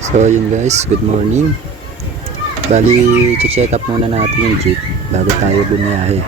So yun guys, good morning. Bali, check up muna natin yung jeep bago tayo bumiyahe.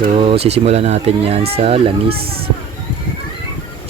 So sisimulan natin yan sa langis.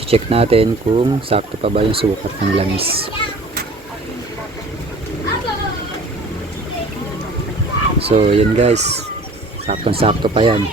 Check natin kung sakto pa ba yung sukat ng langis. So yun guys, saktong sakto pa yan.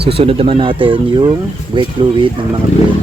Susunod naman natin yung brake fluid ng mga brake.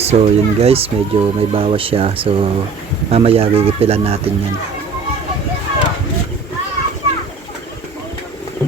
So yun guys, medyo may bawas siya. So mamaya gigipilan natin yan.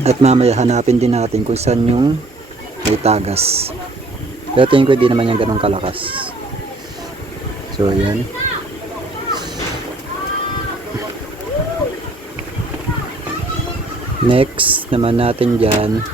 At mamaya hanapin din natin kung saan yung may tagas. Pero tingin ko hindi naman yan ganun kalakas. So yan. Next naman natin dyan.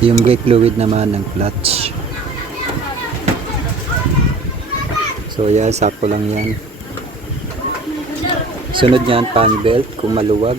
Yung brake fluid naman ng clutch. So yan, sakto lang yan. Sunod yan, fan belt kung maluwag.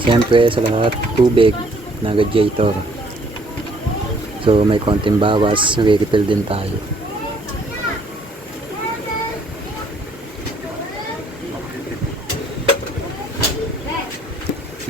Siyempre sa lahat, tubig na radiator. So may konting bawas, refill din tayo.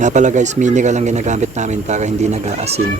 Nga pala guys, mineral lang ginagamit namin para hindi nag-aasin.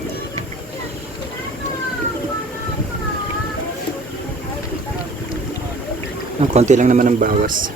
Ang konti lang naman ang bawas.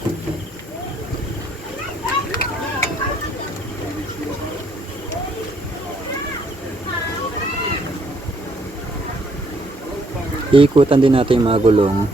Iikutan din natin yung mga gulong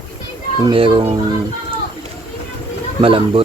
kung merong malambot.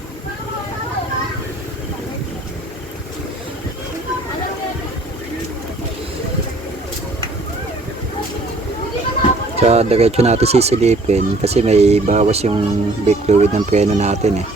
Sa diretso natin sisilipin kasi may bawas yung brake fluid ng preno natin eh.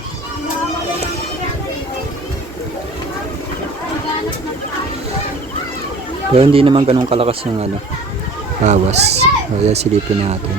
Pero hindi naman ganun kalakas yung ano, bawas. Kaya silipin natin.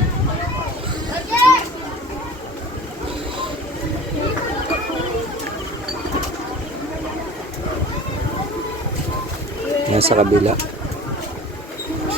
Yan sa kabila.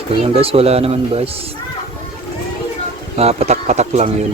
So yun guys, wala naman guys. Ah, patak-patak lang yun.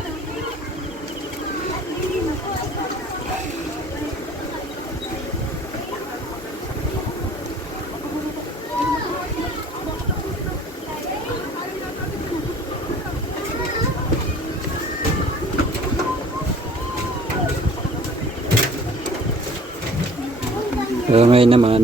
So ngayon naman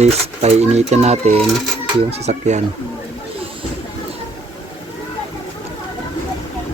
is painitin natin yung sasakyan.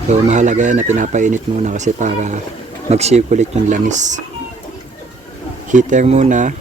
So mahalaga yan na pinapainit muna kasi para mag-circulate yung langis. Heater muna.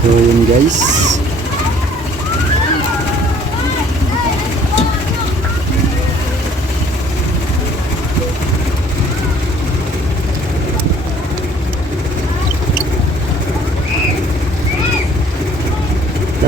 So yun guys.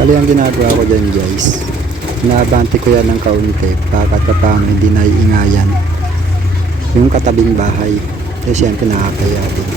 Bali ang ginagawa ko dyan guys, inaabante ko yan ng kaunti para paano hindi naiingayan yung katabing bahay. Kasi syempre nakakaya din.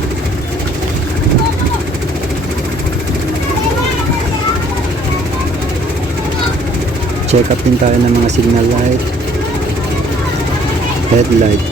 Check up din tayo ng mga signal light, headlight.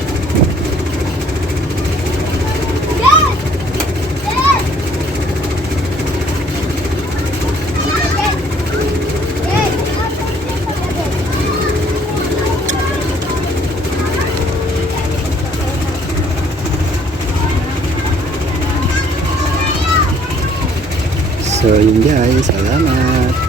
So, yun guys. Salamat.